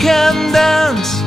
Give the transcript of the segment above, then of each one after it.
can dance,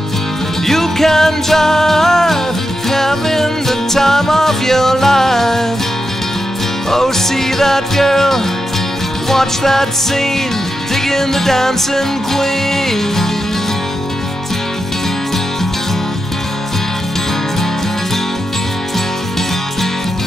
you can drive, having the time of your life. Oh, see that girl, watch that scene, digging the dancing queen.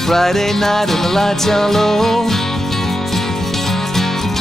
Friday night and the lights are low.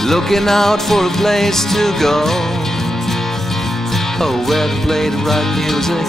Looking out for a place to go. Oh, where to play the right music.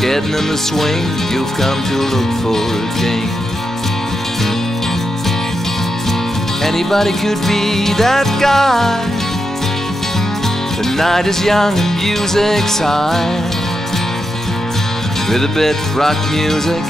Getting in the swing, you've come to look for a king. Anybody could be that guy. The night is young and music's high. With a bit of rock music,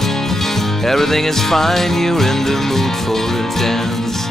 everything is fine. You're in the mood for a dance.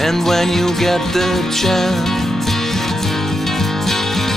And when you get the chance,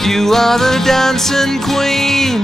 you are the dancing queen,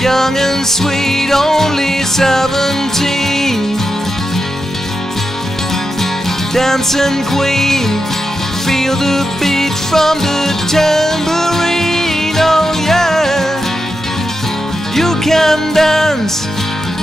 young and sweet, only seventeen. Dancing queen, feel the beat from the tambourine, oh yeah. You can dance,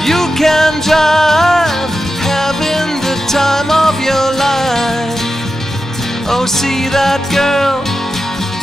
you can jive, having the time of your life. Oh, see that girl,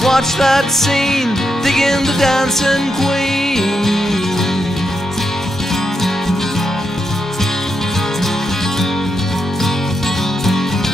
watch that scene, digging the dancing queen.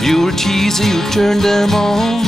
You're a teaser, you turn them on.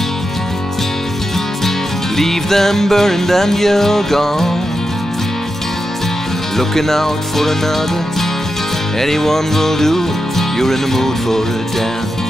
Leave them burned and you're gone. Looking out for another, anyone will do. You're in the mood for a dance.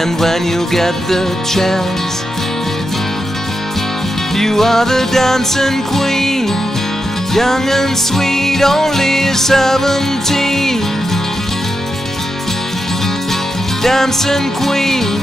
And when you get the chance, you are the dancing queen, young and sweet, only seventeen. Dancing queen,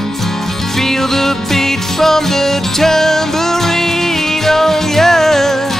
feel the beat from the tambourine, oh yeah.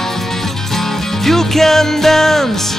You can dance,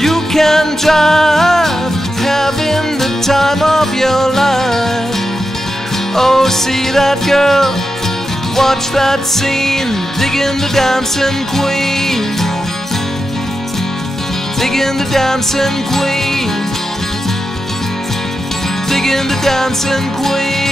you can drive, having the time of your life. Oh, see that girl, watch that scene, digging the dancing queen, digging the dancing queen, digging the dancing queen.